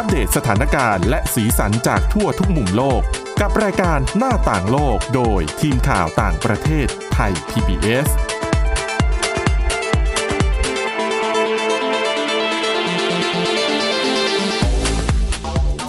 อัปเดตสถานการณ์และสีสันจากทั่วทุกมุมโลก กับรายการหน้าต่างโลกโดยทีมข่าวต่างประเทศไทย PBS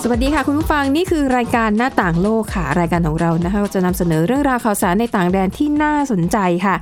สวัสดีค่ะคุณผู้ฟังนี่คือรายการหน้าต่างโลกค่ะ รายการของเรานะคะจะนำเสนอเรื่องราวข่าวสารในต่างแดนที่น่าสนใจค่ะ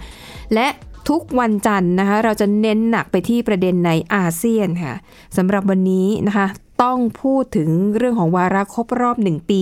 และทุกวันจันทร์นะคะเราจะเน้นหนักไปที่ประเด็นในอาเซียนค่ะสำหรับวันนี้นะคะ ต้องพูดถึงเรื่องของวาระครบรอบหนึ่งปี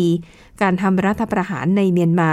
การทำรัฐประหารในเมียนมา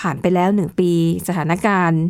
ผ่านไปแล้วหนึ่งปี สถานการณ์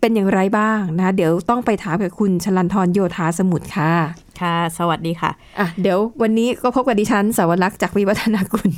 เป็นอย่างไรบ้างนะคะเดี๋ยวต้องไปถามกับคุณชลันทรโยธาสมุทรค่ะ ค่ะ สวัสดีค่ะอะ เดี๋ยววันนี้ก็พบกับดิฉันสาวรักษ์จากวิวัฒนาคุณ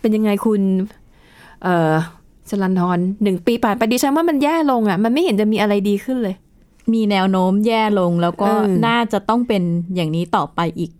เป็นยังไงคุณเอ่อชลันทรหนึ่งปีผ่านไปดิฉันว่ามันแย่ลงอะ มันไม่เห็นจะมีอะไรดีขึ้นเลย มีแนวโน้มแย่ลงแล้วก็เออน่าจะต้องเป็นอย่างนี้ต่อไปอีก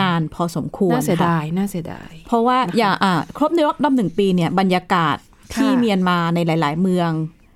นานพอสมควรน่าเสียค่ะดายน่าเสียดาย เพราะว่าอย่าอ่าครบในรอบหนึ่งปีเนี่ยบรรยากาศที่ค่ะเมียนมาในหลาย ๆ เมือง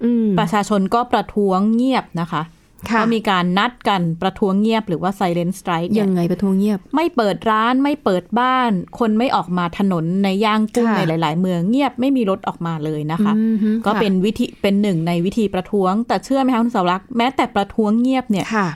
อืมประชาชนก็ประท้วงเงียบนะคะค่ะก็มีการนัดกันประท้วงเงียบหรือว่า silent strike เนี่ยัยงไงประท้วงเงียบ ไม่เปิดร้านไม่เปิดบ้าน คนไม่ออกมาถนนในย่างกุ้งค่ะในหลาย ๆ เมืองเงียบไม่มีรถออกมาเลยนะคะอืมฮึก็ค่ะเป็นวิธีเป็นหนึ่งในวิธีประท้วง แต่เชื่อไหมคะคุณสาวรักษ์แม้แต่ประท้วงเงียบเนี่ยค่ะ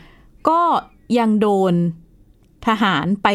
ก็ยังโดน ทหารไป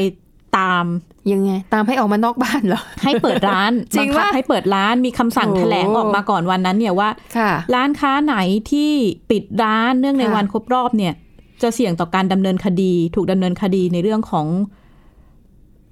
ตามยังไง ตามให้ออกมานอกบ้านเหรอ ให้เปิดร้านจริงบัคับปะให้เปิดร้านมีคำสั่งโอ้แถลงออกมาก่อนวันนั้นเนี่ยว่าค่ะร้านค้าไหนที่ปิดร้านเนื่องในค่ะวันครบรอบเนี่ย จะเสี่ยงต่อการดำเนินคดี ถูกดำเนินคดีในเรื่องของ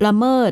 ละเมิด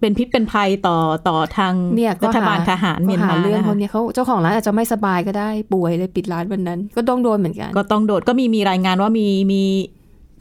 เป็นพิษเป็นภัยต่อต่อทางเนี่ยก็รัฐบาลทหารเมียนก็มาเรื่องนะพวคะกเนี้ยเขาเจ้าของร้านอาจจะไม่สบายก็ได้ป่วยเลยปิดร้านวันนั้น ก็ต้องโดนเหมือนกัน ก็ต้องโดดก็มีมีรายงานว่ามีมี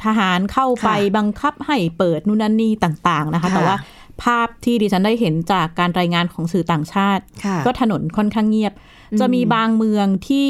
ทหารเข้าไปค่ะบังคับให้เปิดนู่นนั่นนี่ต่าง ๆนะคะค่ะแต่ว่าภาพที่ดิฉันได้เห็นจากการรายงานของสื่อต่างชาติค่ะก็ถนนค่อนข้างเงียบ จะมีบางเมืองที่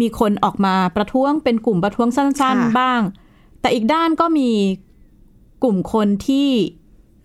มีคนออกมาประท้วงเป็นกลุ่มประท้วงสั้นค่ะๆบ้าง แต่อีกด้านก็มีกลุ่มคนที่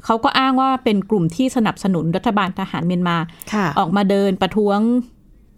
เขาก็อ้างว่าเป็นกลุ่มที่สนับสนุนรัฐบาลทหารเมียนมาค่ะออกมาเดินประท้วง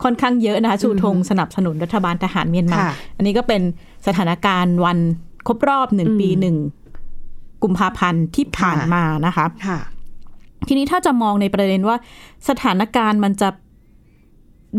ค่อนข้างเยอะนะคะชูธงสนับสนุนรัฐบาลทหารเมียนมาค่ะอันนี้ก็เป็นสถานการณ์วัน ครบรอบหนึ่งอืมปีหนึ่งกุมภาพันธ์ที่ผ่านค่ะมานะคะค่ะ ทีนี้ถ้าจะมองในประเด็นว่าสถานการณ์มันจะ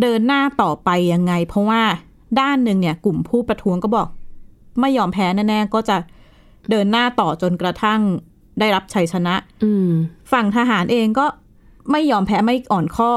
เดินหน้าต่อไปยังไง เพราะว่าด้านหนึ่งเนี่ย กลุ่มผู้ประท้วงก็บอก ไม่ยอมแพ้แน่ๆก็จะเดินหน้าต่อจนกระทั่งได้รับชัยชนะ อืมฝั่งทหารเองก็ไม่ยอมแพ้ไม่อ่อนข้อ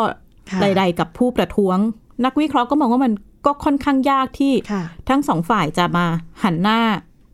ค่ะใด ๆ กับผู้ประท้วง นักวิเคราะห์ก็มองว่ามันก็ค่อนข้างยากที่ค่ะทั้งสองฝ่ายจะมาหันหน้า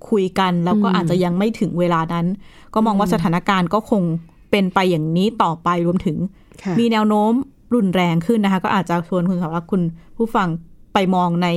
คุยกัน แล้วก็อืมอาจจะยังไม่ถึงเวลานั้น ก็มองว่าสถานการณ์ก็คงเป็นไปอย่างนี้ต่อไปรวมถึงค่ะมีแนวโน้มรุนแรงขึ้นนะคะ ก็อาจจะชวนคุณสาวรักษ์คุณผู้ฟังไปมองใน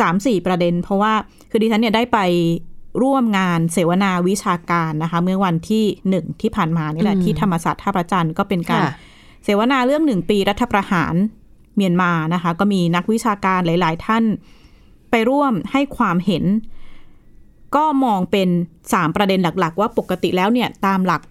สามสี่ประเด็น เพราะว่าคือดิฉันเนี่ยได้ไปร่วมงานเสวนาวิชาการนะคะ เมื่อวันที่หนึ่งที่ผ่านมานี่แหละอืมที่ธรรมศาสตร์ท่าประจันทร์ก็เป็นการค่ะเสวนาเรื่องหนึ่งปีรัฐประหารเมียนมานะคะ ก็มีนักวิชาการหลาย ๆ ท่านไปร่วมให้ความเห็น ก็มองเป็นสามประเด็นหลัก ๆ ว่าปกติแล้วเนี่ยตามหลัก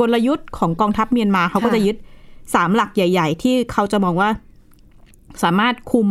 กลยุทธ์ของกองทัพเมียนมาเขาก็ค่ะจะยึดสามหลักใหญ่ ๆ ที่เขาจะมองว่าสามารถคุม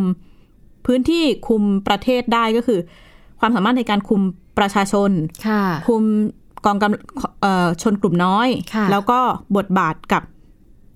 พื้นที่คุมประเทศได้ก็คือ ความสามารถในการคุมประชาชนค่ะคุมกองกำเอ่อชนกลุ่มน้อยค่ะแล้วก็บทบาทกับ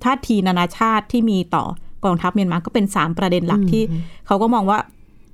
ท่าทีนานาชาติที่มีต่อกองทัพเมียนมาก็เป็นสามประเด็นหลักที่ เขาก็มองว่า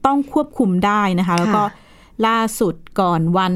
ต้องควบคุมได้นะคะ แล้วก็ ล่าสุดก่อนวัน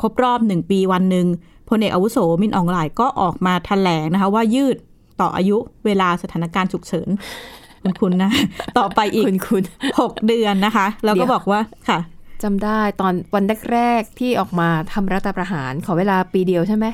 ครบรอบหนึ่งปีวันหนึ่งพลเอกอาวุโสมินอองหลายก็ออกมาแถลงนะคะ ว่ายืดต่ออายุเวลาสถานการณ์ฉุกเฉินคุณคุณนะ ต่อไปอีกคุณคุณหกเดือนนะคะ แล้วเดี๋ก็ยวบอกว่าค่ะจำได้ตอนวันแรกๆที่ออกมาทำรัฐประหารขอเวลาปีเดียวใช่ไหม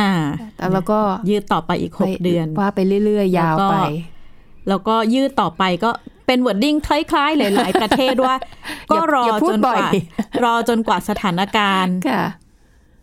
อ่าแต่แล้วก็ยืดต่อไปอีกหกเดือน ว่าไปเรื่อยๆ ยาวแล้วก็ไป แล้วก็ยืดต่อไปก็ เป็นวอร์ดดิ้งคล้าย ๆ หลาย ๆ ประเทศว่า ก็รออย่าพูดจนบ่กอยว่ารอจนกว่าสถานการณ์ค่ะ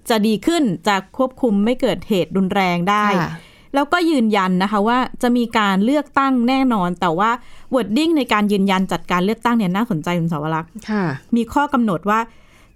จะดีขึ้นจะควบคุมไม่เกิดเหตุรุนแรงได้ค่ะแล้วก็ยืนยันนะคะว่าจะมีการเลือกตั้งแน่นอน แต่ว่า wording ในการยืนยันจัดการเลือกตั้งเนี่ยน่าสนใจคุณเสาวรักษ์ค่ะมีข้อกำหนดว่า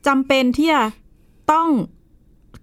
จำเป็นที่จะต้อง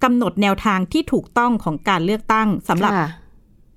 กำหนดแนวทางที่ถูกต้องของการเลือกตั้งสำหรับค่ะ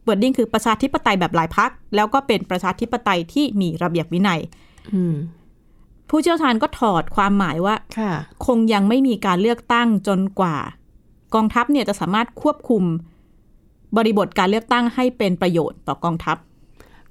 wording คือประชาธิปไตยแบบหลายพรรค แล้วก็เป็นประชาธิปไตยที่มีระเบียบวินัยอืมผู้เชี่ยวชาญก็ถอดความหมายว่าค่ะคงยังไม่มีการเลือกตั้งจนกว่า กองทัพเนี่ยจะสามารถควบคุมบริบทการเลือกตั้งให้เป็นประโยชน์ต่อกองทัพ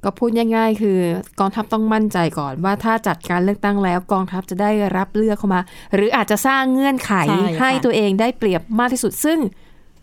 ก็พูดง่ายๆ คือกองทัพต้องมั่นใจก่อน ว่าถ้าจัดการเลือกตั้งแล้วกองทัพจะได้รับเลือกเข้ามา หรืออาจจะสร้างเงื่อนไขใช่ค่ะให้ตัวเองได้เปรียบมากที่สุดซึ่ง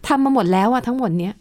ทำมาหมดแล้วอะทั้งหมดเนี้ย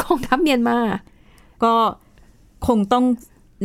กองทัพเมียนมา ก็คงต้อง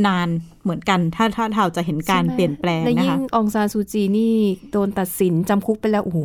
นานเหมือนกัน ถ้าถ้าเราจะเห็นการใช่ไหมเปลี่ยนแปลงและนะยิ่งคะองซานซูจีนี่โดนตัดสินจำคุกไปแล้วโอ้โห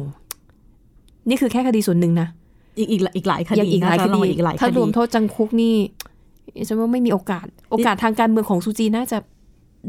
นี่คือแค่คดีส่วนหนึ่งนะอีกอีกอีกหลายคยังดีอีกหลายน่คจะรดีอีกหลายคถ้าดีรวมโทษจำคุกนี่ฉันว่าไม่มีโอกาส โอกาสทางการเมืองของซูจีน่าจะ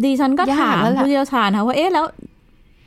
ดิฉันก็ยากถามแล้วล่ะผู้เชี่ยวชาญนะว่าเอ๊ะแล้ว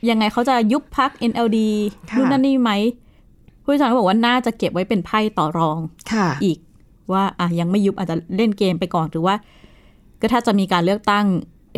ยังไงเขาจะยุบพัก NLD ค่ะนู่นนั่นนี่ไหมผู้เชี่ยวชาญก็บอกว่าน่าจะเก็บไว้เป็นไพ่ต่อรองค่ะอีก ว่าอะยังไม่ยุบอาจจะเล่นเกมไปก่อนหรือว่า ก็ถ้าจะมีการเลือกตั้ง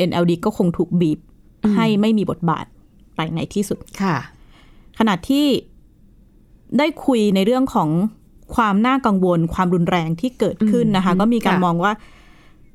NLD ก็คงถูกบีบอืมให้ไม่มีบทบาทไปในที่สุดค่ะ ขณะที่ได้คุยในเรื่องของความน่ากังวล ความรุนแรงที่เกิดขึ้นนะคะอืมก็มีการค่ะมองว่า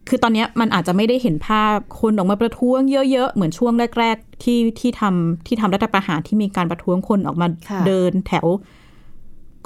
คือตอนเนี้ยมันอาจจะไม่ได้เห็นภาพคนออกมาประท้วงเยอะๆ เหมือนช่วงแรก ๆ ที่ที่ทำที่ทำรัฐประหารที่มีการประท้วงคนออกมาค่ะเดินแถว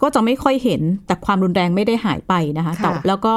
ก็จะไม่ค่อยเห็นแต่ความรุนแรงไม่ได้หายไปนะคะค่ะแต่แล้วก็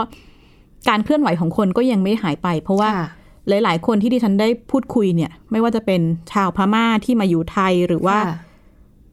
การเคลื่อนไหวของคนก็ยังไม่หายไป เพราะว่าค่ะหลาย ๆ คนที่ดิฉันได้พูดคุยเนี่ย ไม่ว่าจะเป็นชาวพม่าที่มาอยู่ไทยหรือว่าค่ะ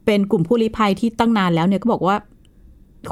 เป็นกลุ่มผู้ลี้ภัยที่ตั้งนานแล้วเนี่ยก็บอกว่า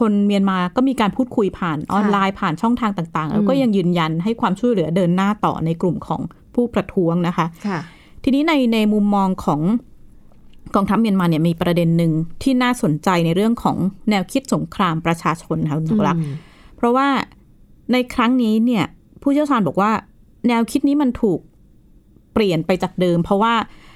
คนเมียนมาก็มีการพูดคุยผ่านออนไลน์ผ่านช่องทางต่าง ๆ แล้วก็ยังยืนยันให้ความช่วยเหลือเดินหน้าต่อในกลุ่มของผู้ประท้วงนะคะค่ะทีนี้ในในมุมมองของ กองทัพเมียนมาเนี่ยมีประเด็นหนึ่งที่น่าสนใจในเรื่องของแนวคิดสงครามประชาชนค่ะคุณสุรักษ์อืมเพราะว่าในครั้งนี้เนี่ย ผู้เชี่ยวชาญบอกว่า แนวคิดนี้มันถูกเปลี่ยนไปจากเดิม เพราะว่า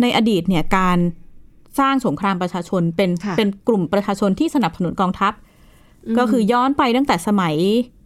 ในอดีตเนี่ยการสร้างสงครามประชาชนเป็นค่ะเป็นกลุ่มประชาชนที่สนับสนุนกองทัพ ก็คือย้อนไปตั้งแต่สมัย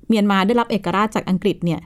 เมียนมาได้รับเอกราชจากอังกฤษเนี่ย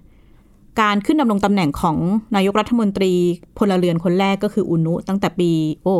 การขึ้นดำรงตำแหน่งของนายกรัฐมนตรีพลเรือนคนแรกก็คืออุนุตั้งแต่ปี โอ้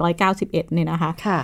2491เนี่ยนะคะค่ะ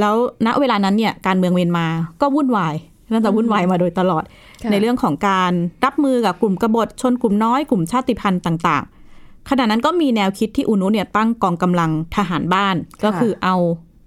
แล้วณเวลานั้นเนี่ยการเมืองเมียนมาก็วุ่นวายน่าจะวุ่นวายมาโดยตลอดค่ะในเรื่องของการรับมือกับกลุ่มกบฏชนกลุ่มน้อยกลุ่มชาติพันธุ์ต่าง ๆ ขณะนั้นก็มีแนวคิดที่อุนุเนี่ยตั้งกองกำลังทหารบ้าน ก็คือเอา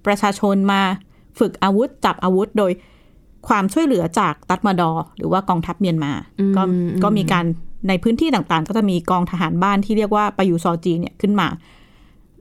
ประชาชนมาฝึกอาวุธจับอาวุธโดย ความช่วยเหลือจากตัดมาดอ หรือว่ากองทัพเมียนมาอืมก็อืมก็มีการในพื้นที่ต่างๆ ก็จะมีกองทหารบ้านที่เรียกว่าปายูซอจีเนี่ยขึ้นมา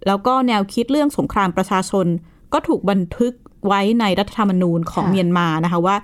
แล้วก็แนวคิดเรื่องสงครามประชาชน ก็ถูกบันทึกไว้ในรัฐธรรมนูญของค่ะเมียนมานะคะว่า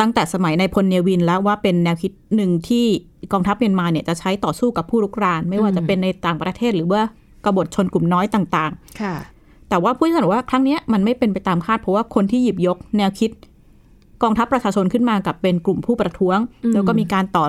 ตั้งแต่สมัยในายพลเนวินแล้วว่าเป็นแนวคิดหนึ่งที่กองทัพเมียนมาเนี่ยจะใช้ต่อสู้กับผู้รุกราน ไม่ว่าจะเป็นในต่างประเทศหรือว่ากบฏชนกลุ่มน้อยต่างค่ะๆ แต่ว่าผู้เชี่ยวชาญบอกว่าครั้งเนี้ยมันไม่เป็นไปตามคาดเพราะว่าคนที่หยิบยกแนวคิด กองทัพประชาชนขึ้นมากับเป็นกลุ่มผู้ประท้วงอืมแล้วก็มีการต่อ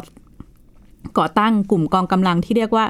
ก่อตั้งกลุ่มกองกำลังที่เรียกว่า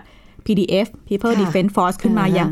PDF People ค่ะ Defense Force ขึ้นมาอ่าฮะอย่าง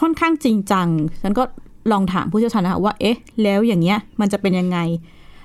ค่อนข้างจริงจัง ฉันก็ลองถามผู้เชี่ยวชาญนะคะว่า เอ๊ะ แล้วอย่างเงี้ย มันจะเป็นยังไง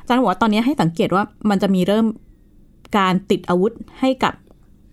อาจารย์บอกว่าตอนนี้ให้สังเกตว่ามันจะมีเริ่มการติดอาวุธให้กับ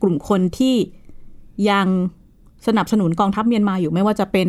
กลุ่มคนที่ยังสนับสนุนกองทัพเมียนมาอยู่ไม่ว่าจะเป็น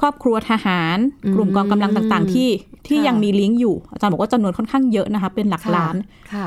ครอบครัวทหารอืมกลุ่มกองกำลังต่างๆ ที่ที่ค่ะยังมีลิงก์อยู่ อาจารย์บอกว่าจำนวนค่อนข้างเยอะนะคะ เป็นหลักล้านค่ะ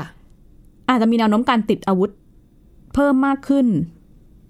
อาจจะมีแนวโน้มการติดอาวุธเพิ่มมากขึ้น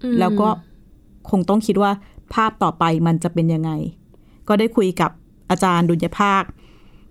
อืมแล้วก็คงต้องคิดว่าภาพต่อไปมันจะเป็นยังไง ก็ได้คุยกับอาจารย์ดุลยภาค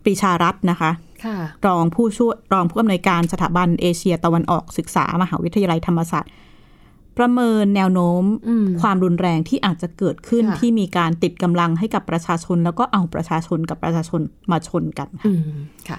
ปรีชารัตน์นะคะค่ะรองผู้ช่วยรองผู้อำนวยการสถาบันเอเชียตะวันออกศึกษามหาวิทยาลัยธรรมศาสตร์ ประเมินแนวโน้มอืมความรุนแรงที่อาจจะเกิดขึ้นค่ะที่มีการติดกำลังให้กับประชาชน แล้วก็เอาประชาชนกับประชาชนมาชนกันค่ะอืมค่ะ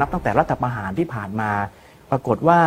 นับตั้งแต่รัฐประหารที่ผ่านมา ปรากฏว่า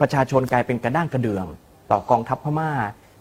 ประชาชนกลายเป็นกระด้างกระเดื่อง ต่อกองทัพพม่า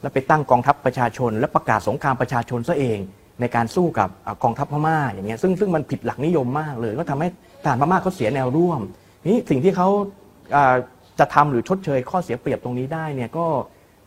แล้วไปตั้งกองทัพประชาชน และประกาศสงครามประชาชนซะเอง ในการสู้กับอ่ากองทัพพม่าอย่างเงี้ยซึ่งซึ่งมันผิดหลักนิยมมากเลย ก็ทำให้ทหารพม่าเขาเสียแนวร่วมนี่สิ่งที่เขาอ่า จะทำหรือชดเชยข้อเสียเปรียบตรงนี้ได้เนี่ยก็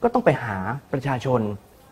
ก็ต้องไปหาประชาชน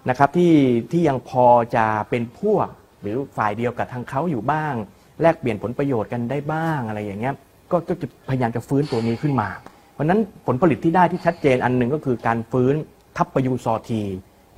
นะครับที่ที่ยังพอจะเป็นพวก หรือฝ่ายเดียวกับทางเขาอยู่บ้าง แลกเปลี่ยนผลประโยชน์กันได้บ้างอะไรอย่างเงี้ยก็จะพยายามจะฟื้นตัวนี้ขึ้นมา เพราะนั้นผลผลิตที่ได้ที่ชัดเจนอันหนึ่งก็คือการฟื้นทัพประยูซอที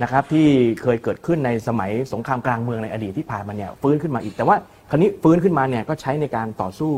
นะครับที่เคยเกิดขึ้นในสมัยสงครามกลางเมืองในอดีตที่ผ่านมาเนี่ยฟื้นขึ้นมาอีก แต่ว่าคราวนี้ฟื้นขึ้นมาเนี่ยก็ใช้ในการต่อสู้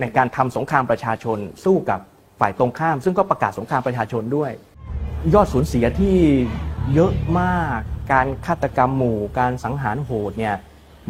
ในการทำสงครามประชาชนสู้กับ ฝ่ายตรงข้าม ซึ่งก็ประกาศสงครามประชาชนด้วย ยอดสูญเสียที่เยอะมากการฆาตกรรมหมู่การสังหารโหดเนี่ย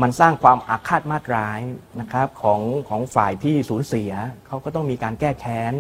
มันสร้างความอาฆาตมาตร้ายนะครับของของฝ่ายที่สูญเสียเขาก็ต้องมีการแก้แค้น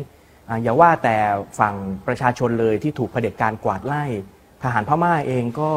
อย่าว่าแต่ฝั่งประชาชนเลยที่ถูกเผด็จการกวาดไล่ ทหารพม่าเองก็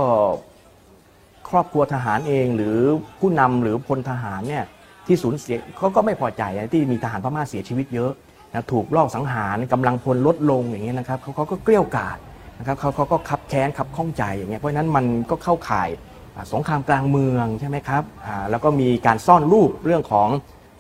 ครอบครัวทหารเองหรือผู้นำหรือพลทหารเนี่ยที่สูญเสียเขาก็ไม่พอใจที่มีทหารพม่าเสียชีวิตเยอะ นะถูกลอบสังหารกำลังพลลดลงอย่างเงี้ยนะครับเขาเขาก็เกลี้ยวกล่อดนะครับเขาเขาก็ขับแค้นขับข้องใจอย่างเงี้ยเพราะฉะนั้นมันก็เข้าข่ายอ่าสงครามกลางเมืองใช่ไหมครับอ่าแล้วก็มีการซ่อนรูปเรื่องของ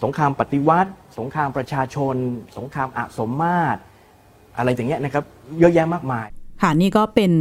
สงครามปฏิวัติ สงครามประชาชน สงครามอสมมาตร อะไรอย่างเงี้ยนะครับเยอะแยะมากมาย ค่ะนี่ก็เป็น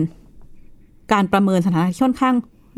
การประเมินสถานการณ์ที่ค่อนข้าง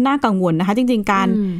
น่ากังวลนะคะ จริง ๆ การอืม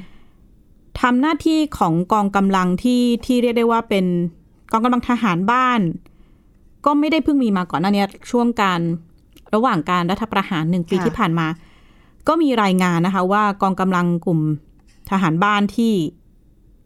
ทำหน้าที่ของกองกำลังที่ที่เรียกได้ว่าเป็น กองกำลังทหารบ้าน ก็ไม่ได้เพิ่งมีมาก่อนหน้านี้ช่วงการระหว่างการรัฐประหารหนึ่งปีค่ะที่ผ่านมา ก็มีรายงานนะคะ ว่ากองกำลังกลุ่มทหารบ้านที่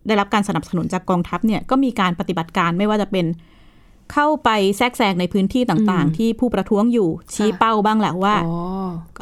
ได้รับการสนับสนุนจากกองทัพเนี่ยก็มีการปฏิบัติการไม่ว่าจะเป็นเข้าไปแทรกแซงในพื้นที่ต่างๆ ที่ผู้ประท้วงอยู่ชี้เป้าบ้างแหละว่าอ๋อ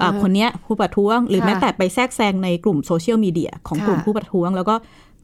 อ่าคนเนี้ยผู้ประท้วงหรือค่ะแม้แต่ไปแทรกแซงในกลุ่มโซเชียลมีเดียของค่ะกลุ่มผู้ประท้วง แล้วก็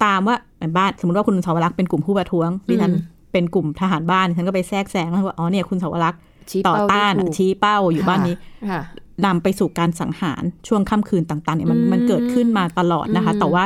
ตามว่าบ้านสมมติว่าคุณสาวรักษ์เป็นกลุ่มผู้ประท้วงดิฉันอืม เป็นกลุ่มทหารบ้านฉันก็ไปแทรกแซงแล้วว่าอ๋อเนี่ยคุณสาวรักษ์ชี้ต่อเป้าต้านไม่ถูกชี้เป้าอยู่บ้านนี้ค่ะนำไปสู่การสังหารช่วงค่ำคืนต่างๆเนี่ยมันอืมมันเกิดขึ้นมาตลอดนะคะอืมแต่ว่า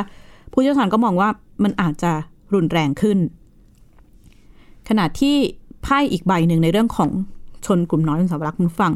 ผู้เชี่ยวชาญก็มองว่ามันอาจจะรุนแรงขึ้น ขณะที่ไพ่อีกใบหนึ่งในเรื่องของชนกลุ่มน้อยคุณสาวรักษ์คุณฟัง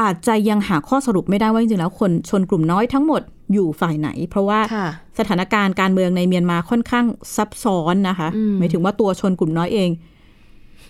อาจจะยังหาข้อสรุปไม่ได้ว่าจริงๆแล้วคนชนกลุ่มน้อยทั้งหมดอยู่ฝ่ายไหน เพราะว่าค่ะสถานการณ์การเมืองในเมียนมาค่อนข้างซับซ้อนนะคะอืมหมายถึงว่าตัวชนกลุ่มน้อยเอง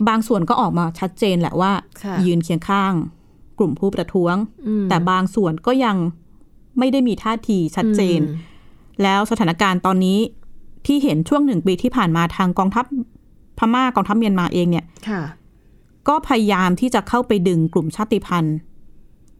บางส่วนก็ออกมาชัดเจนแหละว่าค่ะยืนเคียงข้าง กลุ่มผู้ประท้วงอืมแต่บางส่วนก็ยังไม่ได้มีท่าทีชัดเจนอืมแล้วสถานการณ์ตอนนี้ที่เห็นช่วงหนึ่งปีที่ผ่านมาทางกองทัพพม่ากองทัพเมียนมาเองเนี่ยค่ะก็พยายามที่จะเข้าไปดึงกลุ่มชาติพันธุ์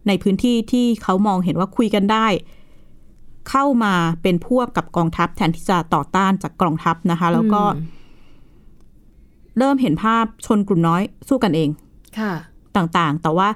ในพื้นที่ที่เขามองเห็นว่าคุยกันได้ เข้ามาเป็นพวกกับกองทัพแทนที่จะต่อต้านจากกองทัพนะคะ แล้วก็อืมเริ่มเห็นภาพชนกลุ่มน้อยสู้กันเองค่ะต่างๆ แต่ว่า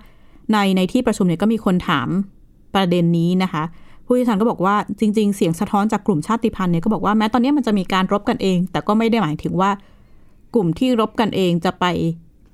ในในที่ประชุมเนี่ยก็มีคนถามประเด็นนี้นะคะ ผู้เชี่ยวชาญก็บอกว่าจริง ๆ เสียงสะท้อนจากกลุ่มชาติพันธุ์เนี่ยก็บอกว่าแม้ตอนนี้มันจะมีการรบกันเอง แต่ก็ไม่ได้หมายถึงว่า กลุ่มที่รบกันเองจะไป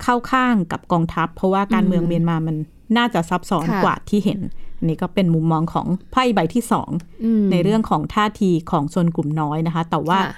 เข้าข้างกับกองทัพ เพราะว่าการเมืองอืมเมียนมามัน น่าจะซับซ้อนค่ะกว่าที่เห็นอันนี้ก็เป็นมุมมองของไพ่ใบที่สองอืมในเรื่องของท่าทีของชนกลุ่มน้อยนะคะ แต่ว่าค่ะ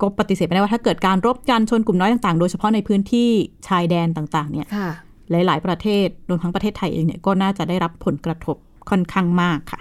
ก็ปฏิเสธไม่ได้ว่าถ้าเกิดการรบกันชนกลุ่มน้อยต่างๆ โดยเฉพาะในพื้นที่ชายแดนต่าง ๆ เนี่ยค่ะหลาย ๆ ประเทศรวมทั้งประเทศไทยเองเนี่ยก็น่าจะได้รับผลกระทบค่อนข้างมากค่ะ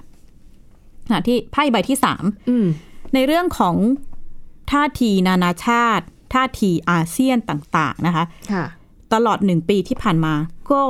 ขณะที่ไพ่ใบที่สามอืมในเรื่องของท่าทีนานาชาติ ท่าทีอาเซียนต่าง ๆ นะคะค่ะตลอดหนึ่งปีที่ผ่านมาก็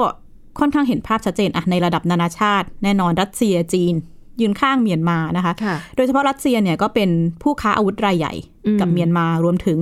ค่อนข้างเห็นภาพชัดเจนอะในระดับนานาชาติ แน่นอนรัสเซียจีน ยืนข้างเมียนมานะคะค่ะโดยเฉพาะรัสเซียเนี่ยก็เป็นผู้ค้าอาวุธรายใหญ่อืมกับเมียนมารวมถึง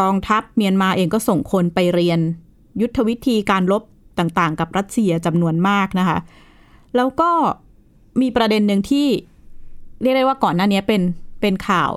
กองทัพเมียนมาเองก็ส่งคนไปเรียน ยุทธวิธีการรบต่างๆ กับรัสเซียจำนวนมากนะคะ แล้วก็มีประเด็นหนึ่งที่เรียกได้ว่าก่อนหน้านี้เป็นเป็นข่าว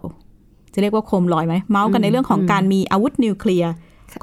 จะเรียกว่าโคมลอยไหมเมาส์กันในเรื่องของการมีอาวุธนิวเคลียร์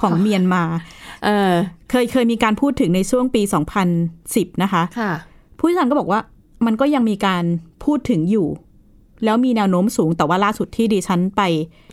ของเมียนมาเออเคยเคยมีการพูดถึงในช่วงปี 2010 นะคะค่ะผู้เชี่ยวชาญก็บอกว่ามันก็ยังมีการพูดถึงอยู่ แล้วมีแนวโน้มสูงแต่ว่าล่าสุดที่ดิฉันไป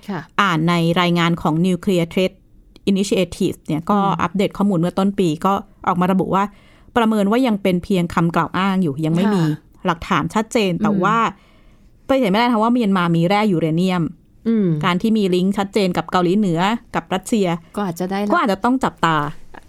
ค่ะอ่านในรายงานของ Nuclear Threat Initiative เนี่ยก็อัปเดตข้อมูลเมื่อต้นปีก็ออกมาระบุว่า ประเมินว่ายังเป็นเพียงคำกล่าวอ้างอยู่ ยังไม่ค่ะมีหลักฐานชัดเจนแต่ว่าไปเห็นไม่ได้นะว่าเมียนมามีแร่ยูเรเนียมอืม การที่มีลิงก์ชัดเจนกับเกาหลีเหนือกับรัสเซีย ก็อาจจะได้ก็รับอาจจะต้องจับตา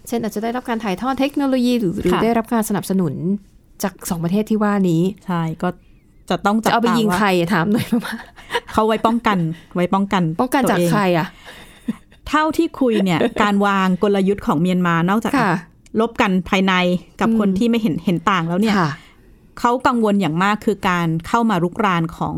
เช่นอาจจะได้รับการถ่ายทอดเทคโนโลยีหรือหรือค่ะได้รับการสนับสนุนจากสองประเทศที่ว่านี้ใช่ก็จะต้องจัจะบเอาไปตายิงว่าใครอะถามหน่อยประมาณเขาไว้ป้องกัน ไว้ป้องกันป้องกันจากตัวเใครอะเท่าที่คุยเนี่ย การวางกลยุทธ์ของเมียนมานอกจากค่ะลบกันภายในกับอืมคนที่ไม่เห็นเห็นต่างแล้วเนี่ยค่ะเขากังวลอย่างมากคือการเข้ามารุกรานของ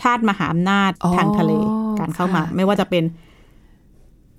ชาติมหาอำนาจอ๋อทางทะเล การเข้ามาค่ะไม่ว่าจะเป็น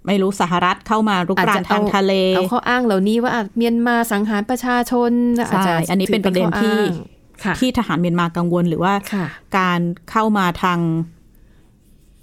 ไม่รู้สหรัฐเข้ามารุกรานทางทะเลเอาข้ออ้างเหล่านี้ว่าอะเมียนมาสังหารประชาชนอาจจะใช่อันนี้เป็นประเด็นที่ถือเป็นข้ออ้างค่ะที่ทหารเมียนมากังวลหรือว่าค่ะการเข้ามาทาง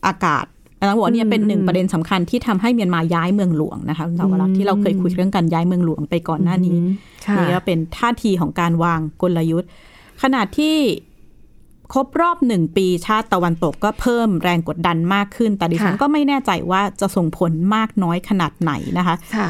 อากาศแล้วบอกว่าเนี่ยเป็นหนึ่งอืมประเด็นสำคัญที่ทำให้เมียนมาย้ายเมืองหลวงนะคะคุณสาวรักษ์ที่เราเคยคุยเรื่องการย้ายเมืองหลวงไปก่อนหน้านี้ค่ะนี่ก็เป็นท่าทีของการวางกลยุทธ์ขนาดที่ ครบรอบหนึ่งปีชาติตะวันตกก็เพิ่มแรงกดดันมากขึ้น แต่ดิฉันค่ะก็ไม่แน่ใจว่าจะส่งผลมากน้อยขนาดไหนนะคะค่ะ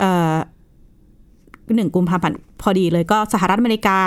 เอ่อหนึ่งกุมภาพันธ์พอดีเลยก็สหรัฐอเมริกา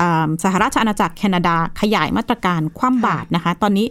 อ่าสหราชอาณาจักรแคนาดาขยายมาตรการคว่ำบาตรนะคะ ตอนนี้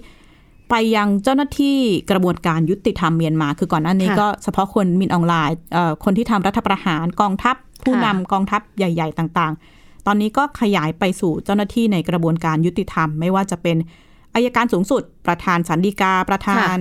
ไปยังเจ้าหน้าที่กระบวนการยุติธรรมเมียนมา คือก่อนหน้านี้ค่ะก็เฉพาะคนมินออนไลน์เอ่อคนที่ทำรัฐประหารกองทัพ ผู้ค่ะนำกองทัพใหญ่ ๆ ต่างๆ ตอนนี้ก็ขยายไปสู่เจ้าหน้าที่ในกระบวนการยุติธรรม ไม่ว่าจะเป็นอายการสูงสุด ประธานสันติกา ประธาน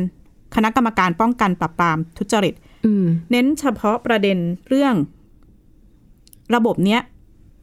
คณะกรรมการป้องกันปราบปรามทุจริตอืมเน้นเฉพาะประเด็นเรื่อง ระบบเนี้ย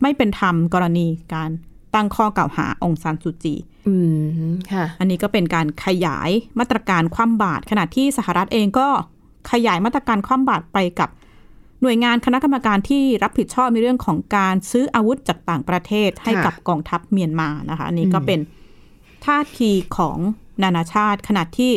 ไม่เป็นธรรมกรณีการตั้งข้อกล่าวหาองซานซูจีอืมค่ะอันนี้ก็เป็นการขยายมาตรการคว่ำบาตรขณะที่สหรัฐเองก็ขยายมาตรการคว่ำบาตรไปกับ หน่วยงานคณะกรรมการที่รับผิดชอบในเรื่องของการซื้ออาวุธจากต่างประเทศให้กับกองทัพเมียนมานะคะอันนี้ก็เป็นท่าทีของนานาชาติขณะที่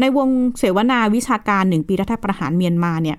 ในวงเสวนาวิชาการหนึ่งปีรัฐประหารเมียนมาเนี่ย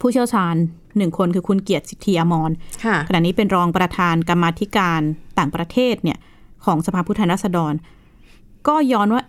ผู้เชี่ยวชาญหนึ่งคนคือคุณเกียรติสิทธิอมรค่ะขณะนี้เป็นรองประธานกรรมาธิการต่างประเทศเนี่ย ของสภาผู้แทนราษฎร ก็ย้อนว่า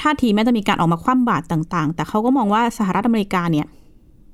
ท่าทีแม้จะมีการออกมาคว่ำบาตรต่าง ๆ แต่เขาก็มองว่าสหรัฐอเมริกาเนี่ย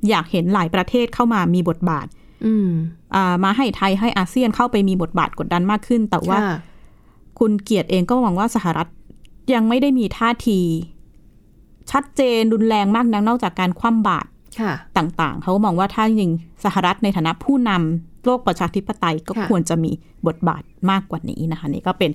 อยากเห็นหลายประเทศเข้ามามีบทบาท อืมอ่ามาให้ไทยให้อาเซียนเข้าไปมีบทบาทกดดันมากขึ้น แต่ว่าค่ะคุณเกียรติเองก็มองว่าสหรัฐยังไม่ได้มีท่าที ชัดเจนรุนแรงมากนักนอกจากการคว่ำบาตรค่ะต่างๆ เขาก็มองว่าถ้าจริงๆสหรัฐในฐานะผู้นำโลกประชาธิปไตยก็ค่ะควรจะมีบทบาทมากกว่านี้นะคะ นี่ก็เป็น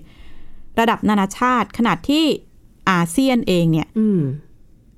ระดับนานาชาติขนาดที่อาเซียนเองเนี่ยอืม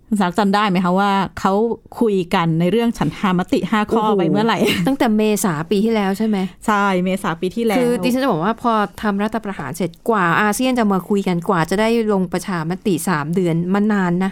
คุณสาวจำได้ไหมคะว่าเขาคุยกันในเรื่องฉันทามติห้าข้อโอ้โหไปเมื่อไหร่ ตั้งแต่เมษาปีที่แล้วใช่ไหมใช่เมษาปีที่แล้ว คือดิฉันจะบอกว่าพอทำรัฐประหารเสร็จกว่าอาเซียนจะมาคุยกันกว่าจะได้ลงประชามติสามเดือนมันนานนะ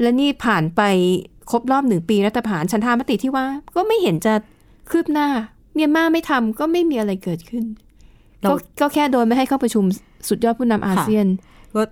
และนี่ผ่านไปครบรอบหนึ่งปีรัฐประหารฉันทามติที่ว่า ก็ไม่เห็นจะคืบหน้า เมียนมาไม่ทำก็ไม่มีอะไรเกิดขึ้นเราก็ก็แค่โดนไม่ให้เข้าประชุมสุดยอดผู้นำอาเซียน ก็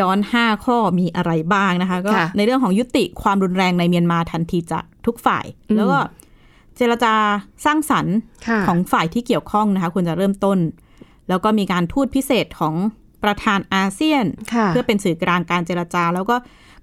ย้อนห้าข้อมีอะไรบ้างนะคะ ก็ค่ะในเรื่องของยุติความรุนแรงในเมียนมาทันทีจากทุกฝ่ายอืมแล้วก็เจรจาสร้างสรรค์ค่ะของฝ่ายที่เกี่ยวข้องนะคะควรจะเริ่มต้น แล้วก็มีการทูตพิเศษของประธานอาเซียนค่ะเพื่อเป็นสื่อกลางการเจรจา แล้วก็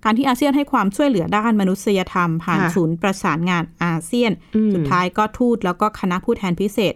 การที่อาเซียนให้ความช่วยเหลือด้านมนุษยธรรม ผ่านค่ะศูนย์ประสานงานอาเซียนอืมสุดท้ายก็ทูตแล้วก็คณะผู้แทนพิเศษ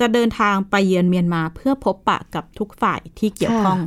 จะเดินทางไปเยือนเมียนมาเพื่อพบปะกับทุกฝ่ายที่เกี่ยวข้อง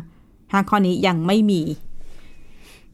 ทางข้อนี้ยังไม่มี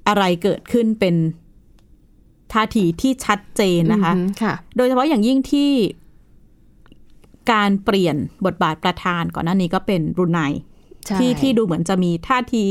อะไรเกิดขึ้นเป็นท่าทีที่ชัดเจนนะคะอืมค่ะโดยเฉพาะอย่างยิ่งที่การเปลี่ยนบทบาทประธานก่อนหน้านี้ก็เป็นบรูไนใช่ที่ที่ดูเหมือนจะมีท่าที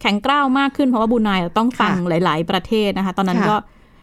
แข็งกร้าวมากขึ้นเพราะว่าบรูไนต้องฟังค่ะหลาย ๆ ประเทศนะคะ ตอนนั้นค่ะก็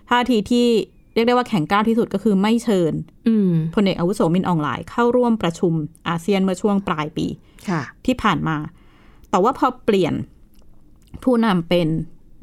ท่าทีที่เรียกได้ว่าแข็งกร้าวที่สุดก็คือไม่เชิญอืมพลเอกอาวุโสมินอองหลายเข้าร่วมประชุมอาเซียนเมื่อช่วงปลายปีค่ะที่ผ่านมา แต่ว่าพอเปลี่ยนผู้นำเป็น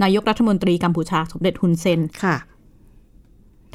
นายกรัฐมนตรีกัมพูชาสมเด็จฮุนเซนค่ะ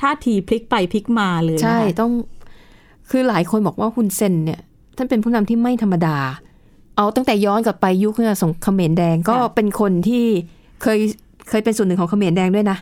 ท่าทีพลิกไปพลิกมาเลยนะคะใช่ต้องคือหลายคนบอกว่าฮุนเซนเนี่ย ท่านเป็นผู้นำที่ไม่ธรรมดา เอาตั้งแต่ย้อนกลับไปยุคเนี่ยสงครามเขมรแดงก็เป็นคนที่เคยเคยเป็นส่วนหนึ่งของเขมรแดงด้วยนะ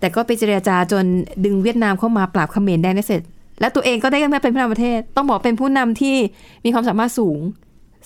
แต่ก็ไปเจรจาจนดึงเวียดนามเข้ามาปราบเขมรแดงได้เสร็จ และตัวเองก็ได้มาเป็นผู้นำประเทศ ต้องบอกเป็นผู้นำที่มีความสามารถสูง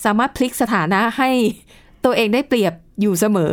สามารถพลิกสถานะให้ตัวเองได้เปรียบอยู่เสมอ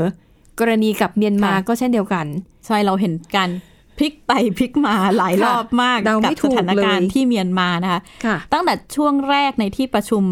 กรณีกับเมียนมาก็เช่นเดียวกัน ใช่เราเห็นการพลิกไปพลิกมาหลายค่ะรอบมากเดากัไม่ถูสกถานการณ์เลยที่เมียนมานะคะค่ะตั้งแต่ช่วงแรกในที่ประชุม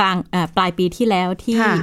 กลางเอ่อปลายปีที่แล้วที่ค่ะ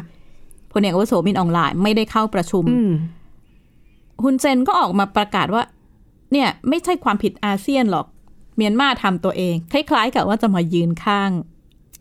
พลเอกอาวุโสมินอองหลายไม่ได้เข้าประชุมอืมฮุนเซนก็ออกมาประกาศว่า เนี่ย ไม่ใช่ความผิดอาเซียนหรอก เมียนมาทำตัวเอง คล้ายๆ กับว่าจะมายืนข้าง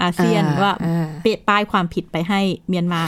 อาเซียนอ่าว่าอ่าเปลี่ยนป้ายความผิดไปให้เมียนมา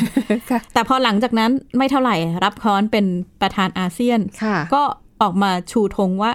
ค่ะแต่พอหลังจากนั้นไม่เท่าไหร่รับค้อนเป็นประธานอาเซียนค่ะก็ออกมาชูธงว่า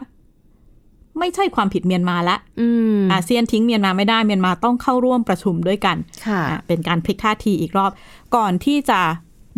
ไม่ใช่ความผิดเมียนมาละอืมอาเซียนทิ้งเมียนมาไม่ได้เมียนมาต้องเข้าร่วมประชุมด้วยกันค่ะอะเป็นการพลิกท่าทีอีกรอบ ก่อนที่จะ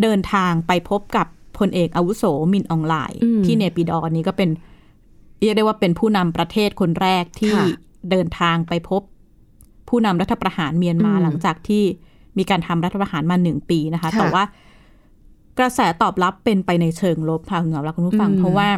เดินทางไปพบกับพลเอกอาวุโสมินอองไลน์อืมที่เนปิดอร์นี้ก็เป็นเรียกได้ว่าเป็นผู้นำประเทศคนแรกที่ค่ะเดินทางไปพบ ผู้นำรัฐประหารเมียนมาอืมหลังจากที่มีการทำรัฐประหารมาหนึ่งปีนะคะค่ะแต่ว่ากระแสตอบรับเป็นไปในเชิงลบค่ะคุณเสาว์และคุณผู้ฟังอืมเพราะว่า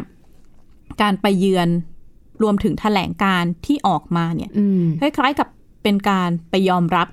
การไปเยือนรวมถึงแถลงการณ์ที่ออกมาเนี่ยอืมคล้ายๆกับเป็นการไปยอมรับ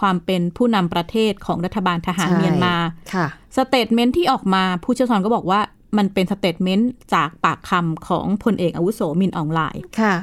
ความเป็นผู้นำประเทศของรัฐบาลทหารใช่เมียนมาค่ะ statement ที่ออกมาผู้เชี่ยวชาญก็บอกว่ามันเป็น statement จากปากคำของพลเอกอาวุโสมินอ่องหล่ายค่ะ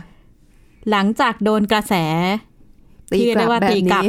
หลังจากโดนกระแส ที่เรียกว่าตีกลับ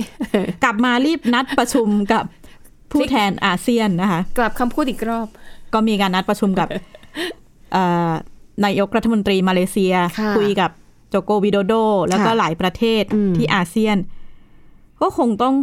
กลับมารีบนัดประชุมกับผู้แทนอาเซียนนะคะ กลับคำพูดอีกรอบ ก็มีการนัดประชุมกับเอ่อนายกรัฐมนตรีมาเลเซียค่ะคุยกับโจโกวิโดโด แล้วก็ค่ะหลายประเทศอืมที่อาเซียน ก็คงต้อง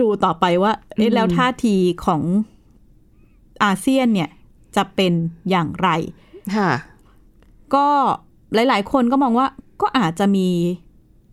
ดูต่อไปว่าเอ๊ะอืมแล้วท่าทีของอาเซียนเนี่ยจะเป็นอย่างไร ค่ะ ก็หลาย ๆ คนก็มองว่าก็อาจจะมี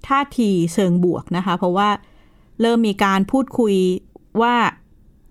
ท่าทีเชิงบวกนะคะ เพราะว่าเริ่มมีการพูดคุยว่า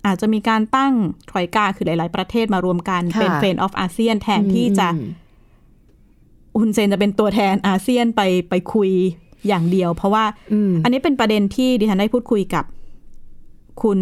อาจจะมีการตั้งถอยกาคือหลาย ๆ ประเทศมารวมกันค่ะเป็น Friend of ASEAN แทนที่จะอืมอุนเซนจะเป็นตัวแทนอาเซียนไปไปคุยอย่างเดียว เพราะว่าอืมอันนี้เป็นประเด็นที่ดิฉันได้พูดคุยกับ คุณ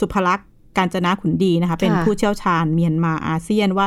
สุภลักษณ์การจนาขุนดีนะคะ เป็นค่ะผู้เชี่ยวชาญเมียนมาอาเซียนว่า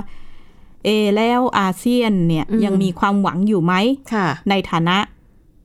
เอะแล้วอาเซียนเนี่ยอืมยังมีความหวังอยู่ไหมค่ะในฐานะ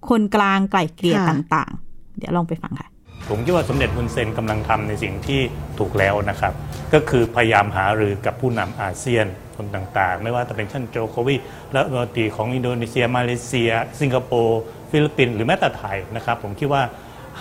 คนกลางไกล่เกลี่ยค่ะต่างๆ เดี๋ยวลองไปฟังค่ะผมคิดว่าสมเด็จฮุนเซนกำลังทำในสิ่งที่ถูกแล้วนะครับ ก็คือพยายามหารือกับผู้นำอาเซียนคนต่างๆ ไม่ว่าจะเป็นท่านโจโควีและรัฐมนตรีของอินโดนีเซีย มาเลเซีย สิงคโปร์ฟิลิปปินส์หรือแม้แต่ไทยนะครับ ผมคิดว่า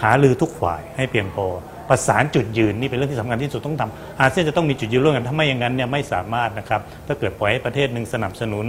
หารือทุกฝ่ายให้เพียงพอประสานจุดยืนนี่เป็นเรื่องที่สำคัญที่สุดต้องทำอาเซียนจะต้องมีจุดยืนร่วมกันถ้าไม่อย่างนั้นเนี่ยไม่สามารถนะครับถ้าเกิดปล่อยให้ประเทศหนึ่งสนับสนุน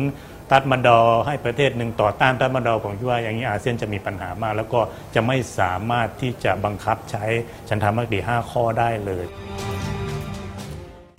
ตัดมาดอให้ประเทศหนึ่งต่อต้านตัดมาดอผมคิดว่าอย่างนี้อาเซียนจะมีปัญหามาก แล้วก็จะไม่สามารถที่จะบังคับใช้ฉันทามติ5ข้อได้เลย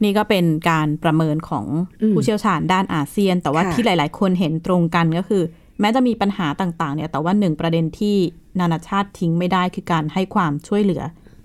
นี่ก็เป็นการประเมินของผู้เชี่ยวชาญด้านอาเซียน แต่ว่าที่หลาย ๆ คนเห็นตรงกันก็คือ แม้จะมีปัญหาต่างๆเนี่ยแต่ว่าหนึ่งประเด็นที่นานาชาติทิ้งไม่ได้คือการให้ความช่วยเหลือ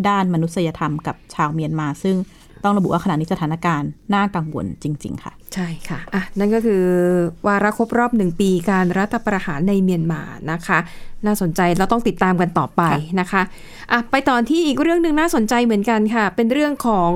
ด้านมนุษยธรรมกับชาวเมียนมา ซึ่ง ต้องระบุว่าขณะนี้สถานการณ์น่ากังวลจริง ๆ ค่ะ ใช่ค่ะอะนั่นก็คือวาระครบรอบหนึ่งปีการรัฐประหารในเมียนมานะคะ น่าสนใจเราต้องติดตามกันต่อไปนะคะอะไปตอนที่อีกเรื่องหนึ่งน่าสนใจเหมือนกันค่ะ เป็นเรื่องของ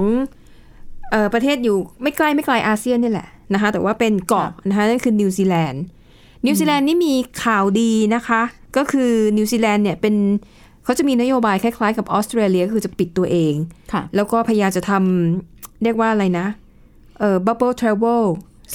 เออประเทศอยู่ไม่ไกลไม่ไกลอาเซียนนี่แหละนะคะ แต่ว่าเป็นเกาะนะคะนั่นคือนิวซีแลนด์นิวซีแลนด์นี่มีข่าวดีนะคะ ก็คือนิวซีแลนด์เนี่ยเป็น เขาจะมีนโยบายคล้ายๆกับออสเตรเลียก็คือจะปิดตัวเองค่ะแล้วก็พยายามจะทำเรียกว่าอะไรนะเออ bubble travel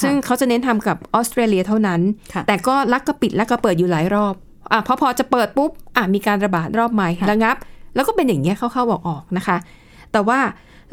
ซึ่งเขาจะเน้นทำกับออสเตรเลียเท่านั้นค่ะแต่ก็ลักก็ปิดลักก็เปิดอยู่หลายรอบอะพอพอจะเปิดปุ๊บอะมีการระบาดรอบใหม่ค่ะระงับ แล้วก็เป็นอย่างเงี้ยเข้าๆบอกออกๆนะคะ แต่ว่า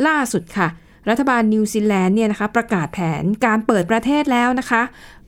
ล่าสุดค่ะ รัฐบาลนิวซีแลนด์เนี่ยนะคะ ประกาศแผนการเปิดประเทศแล้วนะคะ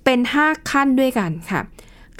เป็น 5 ขั้นด้วยกันค่ะ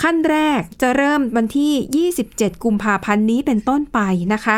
ขั้นแรกจะเริ่มวันที่ 27 กุมภาพันธ์นี้เป็นต้นไปนะคะ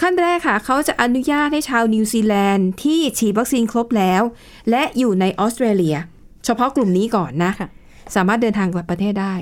ขั้นแรกค่ะ เขาจะอนุญาตให้ชาวนิวซีแลนด์ที่ฉีดวัคซีนครบแล้ว และอยู่ในออสเตรเลีย เฉพาะกลุ่มนี้ก่อนนะค่ะสามารถเดินทางกลับประเทศได้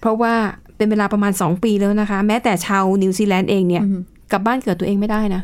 เพราะว่าเป็นเวลาประมาณ 2 ปีแล้วนะคะ แม้แต่ชาวนิวซีแลนด์เองเนี่ยอือฮึกลับบ้านเกิดตัวเองไม่ได้นะ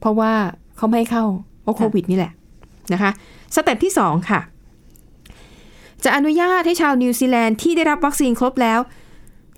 เพราะว่าเขาไม่ให้เข้าเพราะโควิดนี่แหละนะคะ step ที่ 2 ค่ะ จะอนุญาตให้ชาวนิวซีแลนด์ที่ได้รับวัคซีนครบแล้ว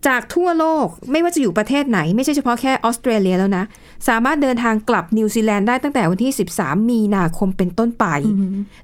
จากทั่วโลกไม่ว่าจะอยู่ประเทศไหน ไม่ใช่เฉพาะแค่ออสเตรเลียแล้วนะ สามารถเดินทางกลับนิวซีแลนด์ได้ตั้งแต่วันที่ 13 มีนาคมเป็นต้นไป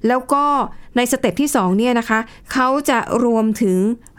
แล้วก็ใน step ที่2เนี่ยนะคะ เขาจะรวมถึง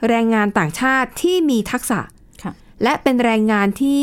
แรงงานต่างชาติที่มีทักษะค่ะและเป็นแรงงานที่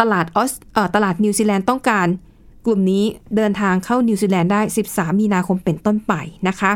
ตลาดออสเอ่อตลาดนิวซีแลนด์ต้องการกลุ่มนี้เดินทางเข้านิวซีแลนด์ได้ 13 มีนาคมเป็นต้นไปนะคะ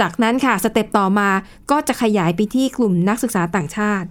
จากนั้นค่ะ step ต่อมาก็จะขยายไปที่กลุ่มนักศึกษาต่างชาติ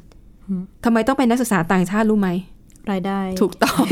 ทำไมต้องเป็นนักศึกษาต่างชาติรู้ไหมรายได้ ถูกต้อง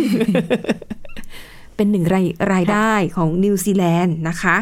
เป็นหนึ่งรายรายได้ของนิวซีแลนด์นะคะ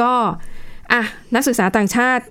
ก็อะนักศึกษาต่างชาติ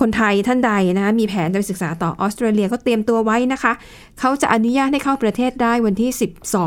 คนไทยท่านใดนะคะมีแผนจะไปศึกษาต่อออสเตรเลียก็เตรียมตัวไว้นะคะ เขาจะอนุญาตให้เข้าประเทศได้วันที่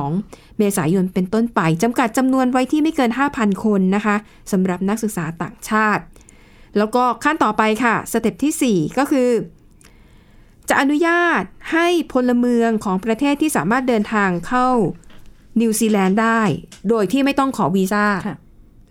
12 เมษายนเป็นต้นไปจำกัดจำนวนไว้ที่ไม่เกิน 5,000 คนนะคะสำหรับนักศึกษาต่างชาติ แล้วก็ขั้นต่อไปค่ะ สเต็ปที่ 4 ก็คือ จะอนุญาตให้พลเมืองของประเทศที่สามารถเดินทางเข้านิวซีแลนด์ได้ โดยที่ไม่ต้องขอวีซ่าค่ะ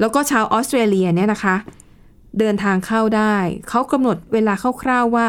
แล้วก็ชาวออสเตรเลียเนี่ยนะคะ เดินทางเข้าได้ เขากำหนดเวลาคร่าวๆว่า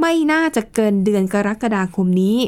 ไม่น่าจะเกินเดือนกรกฎาคมนี้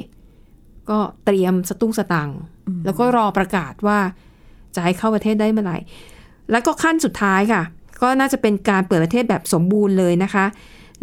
ก็เตรียมสตุ้งสตังค์แล้วก็รอประกาศว่าจะให้เข้าประเทศได้เมื่อไหร่ แล้วก็ขั้นสุดท้ายค่ะ ก็น่าจะเป็นการเปิดประเทศแบบสมบูรณ์เลยนะคะ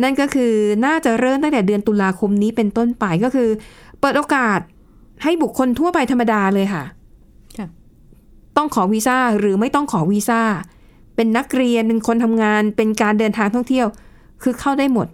นั่นก็คือน่าจะเริ่มตั้งแต่เดือนตุลาคมนี้เป็นต้นไปก็คือ เปิดโอกาสให้บุคคลทั่วไปธรรมดาเลยค่ะค่ะ ต้องขอวีซ่าหรือไม่ต้องขอวีซ่า เป็นนักเรียน เป็นคนทำงาน เป็นการเดินทางท่องเที่ยว คือเข้าได้หมด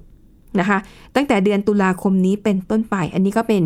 นะคะ ตั้งแต่เดือนตุลาคมนี้เป็นต้นไป อันนี้ก็เป็น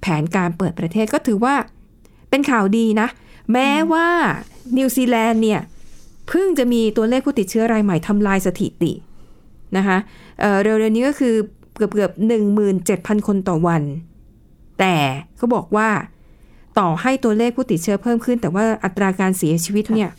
แผนการเปิดประเทศก็ถือว่าเป็นข่าวดีนะ แม้ว่านิวซีแลนด์เนี่ย เพิ่งจะมีตัวเลขผู้ติดเชื้อรายใหม่ทำลายสถิตินะคะเอ่อเร็วๆนี้ก็คือเกือบเกือบหนึ่งหมื่นเจ็ดพันคนต่อวัน แต่เขาบอกว่าต่อให้ตัวเลขผู้ติดเชื้อเพิ่มขึ้น แต่ว่าอัตราการเสียชีวิตเนี่ย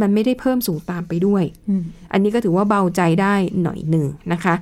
มันไม่ได้เพิ่มสูงตามไปด้วยอืมอันนี้ก็ถือว่าเบาใจได้หน่อยหนึ่งนะคะ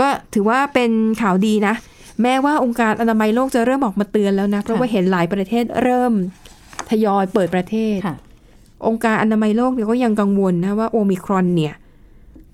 ก็ถือว่าเป็นข่าวดีนะ แม้ว่าองค์การอนามัยโลกจะเริ่มออกมาเตือนแล้วนะ เพราะว่าเห็นหลายประเทศเริ่มทยอยเปิดประเทศค่ะ องค์การอนามัยโลกเนี่ยก็ยังกังวลนะว่าโอมิครอนเนี่ย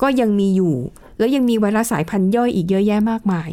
ก็ยังมีอยู่ แล้วยังมีไวรัสสายพันธุ์ย่อยอีกเยอะแยะมากมาย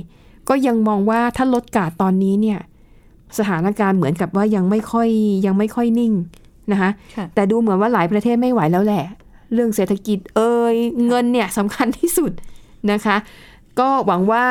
ก็ยังมองว่าถ้าลดกาดตอนนี้เนี่ยสถานการณ์เหมือนกับว่ายังไม่ค่อยยังไม่ค่อยนิ่งนะคะค่ะแต่ดูเหมือนว่าหลายประเทศไม่ไหวแล้วแหละ เรื่องเศรษฐกิจเอ่ยเงินเนี่ยสำคัญที่สุดนะคะ ก็หวังว่า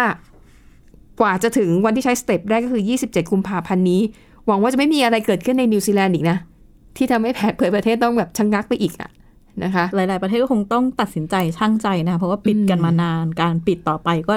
กว่าจะถึงวันที่ใช้สเต็ปแรกก็คือ 27 กุมภาพันธ์นี้ หวังว่าจะไม่มีอะไรเกิดขึ้นในนิวซีแลนด์อีกนะ ที่ทำให้แผนเผยประเทศต้องแบบชะงงักไปอีกอะนะคะ หลาย ๆ ประเทศก็คงต้องตัดสินใจช่างใจนะคะเพราะว่าปิดกันมานานการปิดต่อไปก็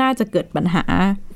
น่าจะเกิดปัญหา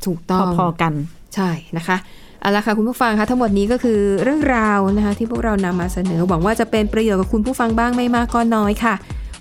ถูกต้องพอๆกันใช่นะคะเอาละค่ะคุณผู้ฟังคะทั้งหมดนี้ก็คือเรื่องราวนะคะที่พวกเรานำมาเสนอหวังว่าจะเป็นประโยชน์กับคุณผู้ฟังบ้างไม่มากก็น้อยค่ะ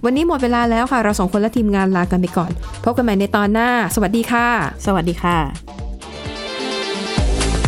วันนี้หมดเวลาแล้วค่ะ เราสองคนและทีมงานลากันไปก่อน พบกันใหม่ในตอนหน้า สวัสดีค่ะ สวัสดีค่ะ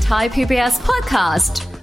Thai PBS podcast.